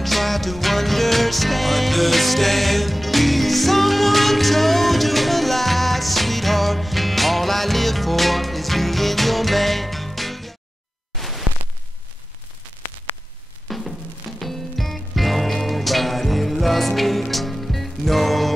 and try to understand. Understand. Someone told you a lie, sweetheart. All I live for is being your man. Nobody loves me. No.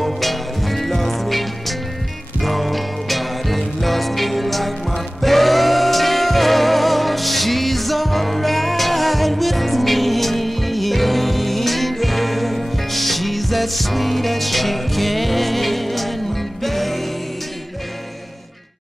as sweet as she can.